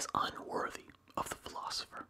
as unworthy of the philosopher.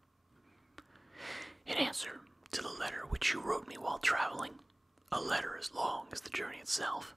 In answer to the letter which you wrote me while traveling, a letter as long as the journey itself,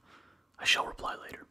I shall reply later.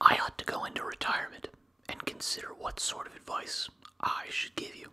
I ought to go into retirement and consider what sort of advice I should give you.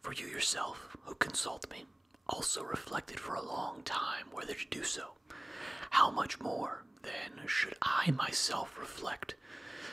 For you yourself, who consult me, also reflected for a long time whether to do so. How much more, then, should I myself reflect,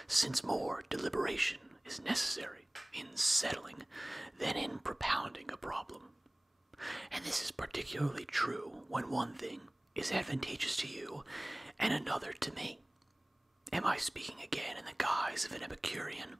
since more deliberation is necessary in settling than in propounding a problem? And this is particularly true when one thing is advantageous to you and another to me. Am I speaking again in the guise of an Epicurean?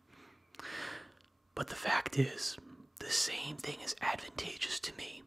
But the fact is, the same thing is advantageous to me,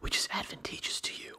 which is advantageous to you.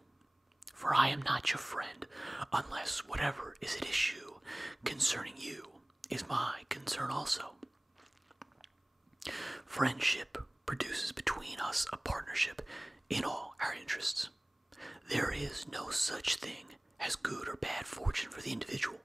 For I am not your friend unless whatever is at issue concerning you is my concern also. Friendship produces between us a partnership in all our interests. There is no such thing as good or bad fortune for the individual.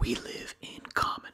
We live in common,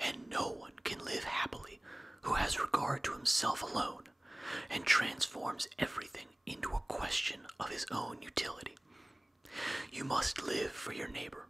and no one can live happily who has regard to himself alone and transforms everything into a question of his own utility. You must live for your neighbor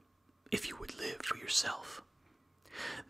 if you would live for yourself.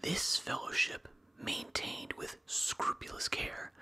This fellowship, maintained with scrupulous care,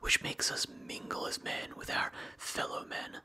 which makes us mingle as men with our fellow men,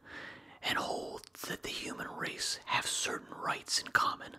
and hold that the human race have certain rights in common,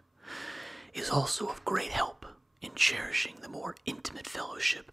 is also of great help in cherishing the more intimate fellowship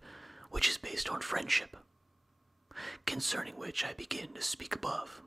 which is based on friendship, concerning which I begin to speak above.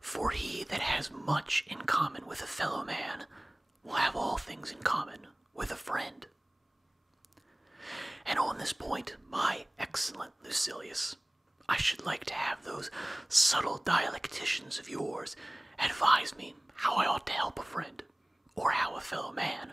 For he that has much in common with a fellow man will have all things in common with a friend. And on this point, my excellent Lucilius, I should like to have those subtle dialecticians of yours advise me how I ought to help a friend, or how a fellow man,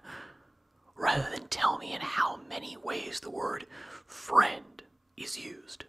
rather than tell me in how many ways the word friend is used,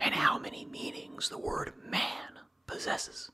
and how many meanings the word man possesses.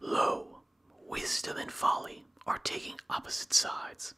Lo, wisdom and folly are taking opposite sides.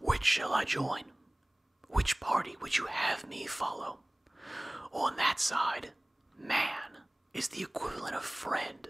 Which shall I join? Which party would you have me follow? On that side, man is the equivalent of friend.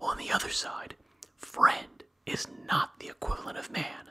On the other side, friend is not the equivalent of man.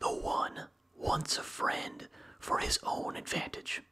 The one wants a friend for his own advantage.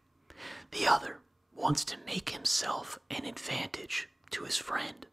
The other wants to make himself an advantage to his friend.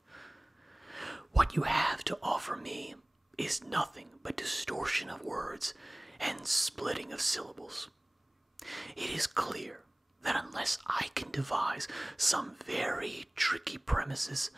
What you have to offer me is nothing but distortion of words and splitting of syllables. It is clear that unless I can devise some very tricky premises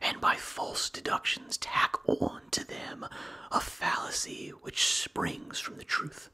and by false deductions tack on to them a fallacy which springs from the truth,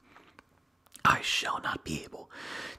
I shall not be able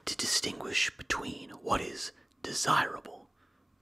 to distinguish between what is desirable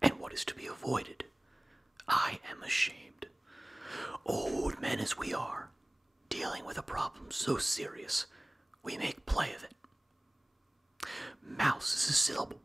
and what is to be avoided. I am ashamed. Old men as we are, dealing with a problem so serious, we make play of it. Mouse is a syllable.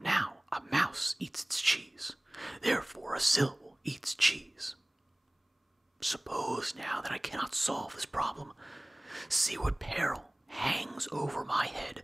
Now, a mouse eats its cheese. Therefore, a syllable eats cheese. Suppose now that I cannot solve this problem. See what peril hangs over my head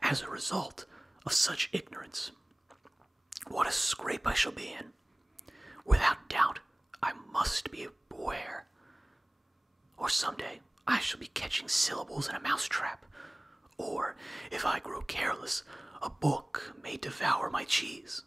as a result of such ignorance. What a scrape I shall be in. Without doubt, I must be aware. Or someday I shall be catching syllables in a mousetrap. Or, if I grow careless, a book may devour my cheese.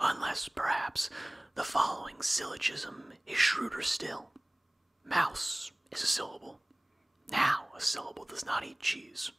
Unless, perhaps, the following syllogism is shrewder still. Mouse is a syllable. Now, a syllable does not eat cheese.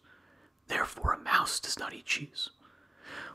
Therefore, a mouse does not eat cheese.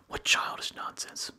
What childish nonsense.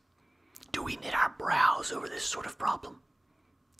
Do we knit our brows over this sort of problem?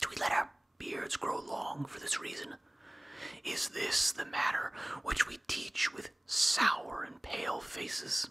Do we let our beards grow long for this reason? Is this the matter which we teach with sour and pale faces?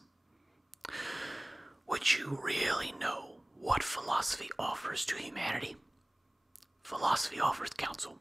Would you really know what philosophy offers to humanity? Philosophy offers counsel.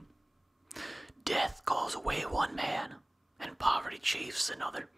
Death calls away one man, and poverty chafes another.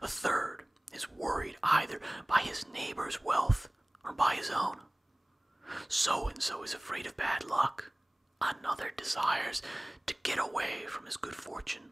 A third is worried either by his neighbor's wealth or by his own. So and so is afraid of bad luck. Another desires to get away from his good fortune.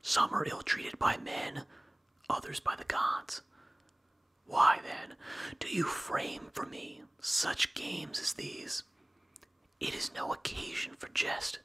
Some are ill treated by men, others by the gods. Why then do you frame for me such games as these? It is no occasion for jest.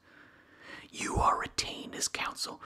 You are retained as counsel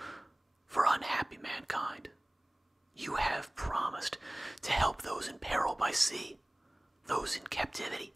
for unhappy mankind. You have promised to help those in peril by sea, those in captivity,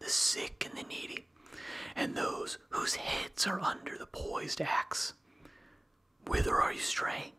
the sick and the needy, and those whose heads are under the poised axe. Whither are you straying?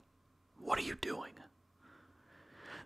What are you doing?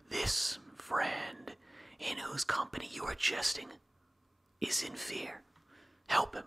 This friend in whose company you are jesting is in fear. Help him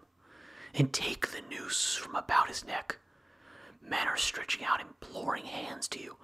and take the noose from about his neck. Men are stretching out imploring hands to you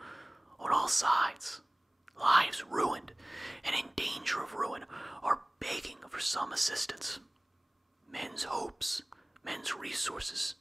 on all sides. Lives ruined and in danger of ruin are begging for some assistance. Men's hopes, men's resources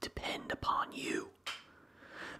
depend upon you.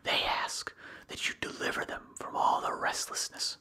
They ask that you deliver them from all their restlessness,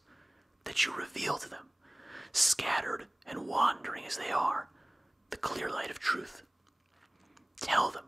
that you reveal to them, scattered and wandering as they are, the clear light of truth. Tell them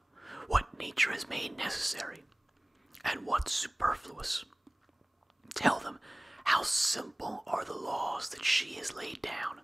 what nature has made necessary and what's superfluous. Tell them how simple are the laws that she has laid down,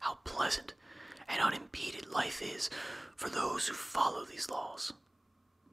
how pleasant and unimpeded life is for those who follow these laws,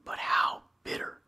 but how bitter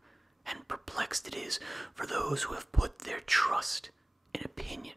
and perplexed it is for those who have put their trust in opinion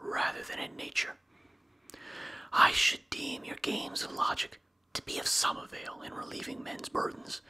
rather than in nature. I should deem your games of logic to be of some avail in relieving men's burdens,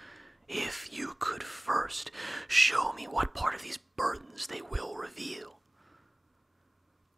if you could first show me what part of these burdens they will reveal.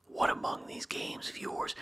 What among these games of yours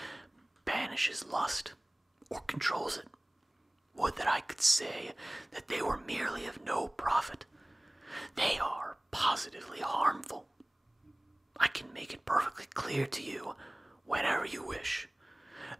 banishes lust or controls it? Would that I could say that they were merely of no profit. They are positively harmful. I can make it perfectly clear to you, whenever you wish,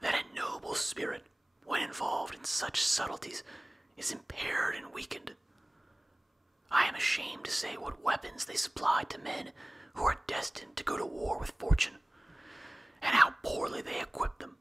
that a noble spirit, when involved in such subtleties, is impaired and weakened. I am ashamed to say what weapons they supply to men who are destined to go to war with fortune, and how poorly they equip them.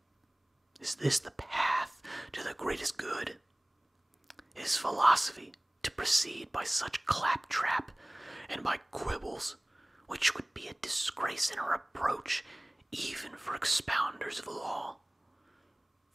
Is this the path to the greatest good? Is philosophy to proceed by such claptrap and by quibbles, which would be a disgrace and a reproach even for expounders of the law?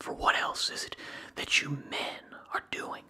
For what else is it that you men are doing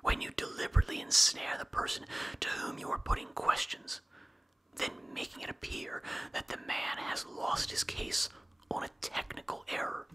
when you deliberately ensnare the person to whom you are putting questions, then making it appear that the man has lost his case on a technical error?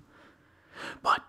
But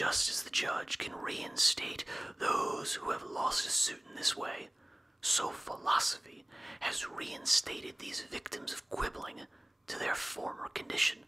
just as the judge can reinstate those who have lost a suit in this way, so philosophy has reinstated these victims of quibbling to their former condition.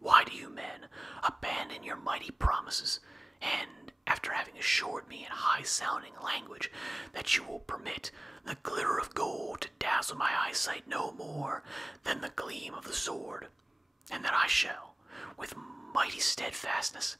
Why do you men abandon your mighty promises, and after having assured me in high sounding language that you will permit the glitter of gold to dazzle my eyesight no more than the gleam of the sword, and that I shall, with mighty steadfastness,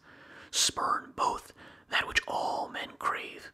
spurn both that which all men crave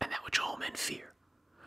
and that which all men fear.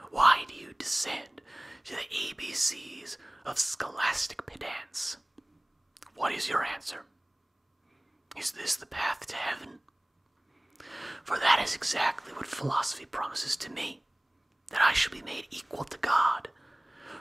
Why do you descend to the ABCs of scholastic pedants? What is your answer? Is this the path to heaven? For that is exactly what philosophy promises to me that I shall be made equal to God.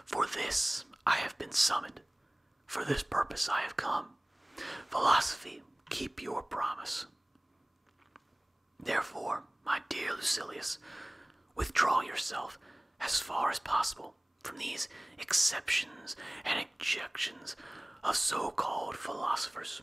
For this I have been summoned. For this purpose I have come. Philosophy, keep your promise. Therefore, my dear Lucilius, withdraw yourself as far as possible from these exceptions and ejections of so called philosophers.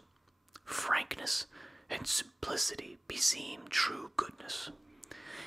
Frankness and simplicity beseem true goodness.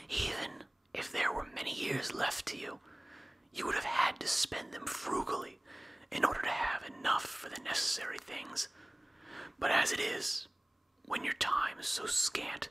Even if there were many years left to you, you would have had to spend them frugally in order to have enough for the necessary things. But as it is, when your time is so scant,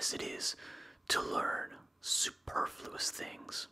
madness it is to learn superfluous things.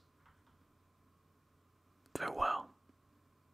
Farewell.